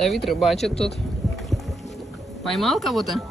Давид рыбачит тут. Поймал кого-то?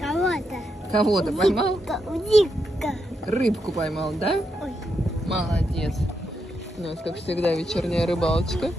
Кого-то. Кого-то поймал? Ка- Дика. Рыбку поймал, да? Ой. Молодец. У нас, как всегда, вечерняя рыбалочка.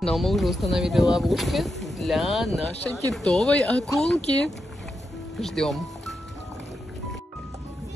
Но мы уже установили ловушки для нашей китовой акулки. Ждем.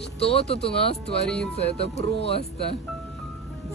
Что тут у нас творится? Это просто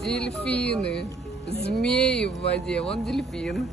дельфины, змеи в воде. Вон дельфин.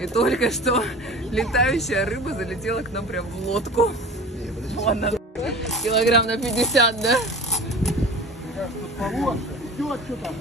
И только что летающая рыба залетела к нам прям в лодку. Она. Килограмм на 50, да?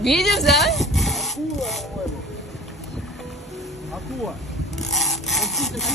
Видишь, да? Акула.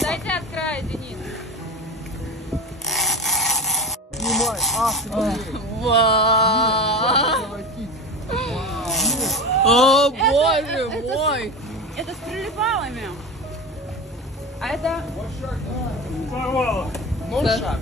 Отойди от края, Денис. Снимай. Ах. Вау! О, боже мой! Это с прилипалами. А это Порвало. Ноль Да. шаг.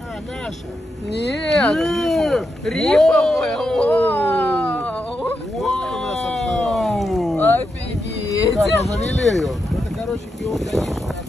А, наша. Нет! Нет. Рифовая! Вау. Вау! Офигеть! Так, завели ее. Это, короче, географичная.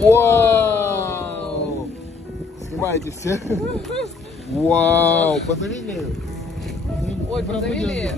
Вау. Снимайте все. Вау. Позови. Ой, позавели!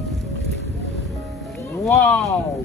Вау.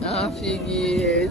Офигеть!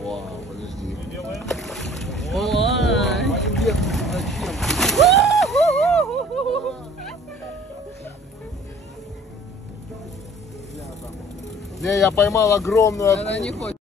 Вау, подожди. Ой! Не, я поймал огромную Она не акулу.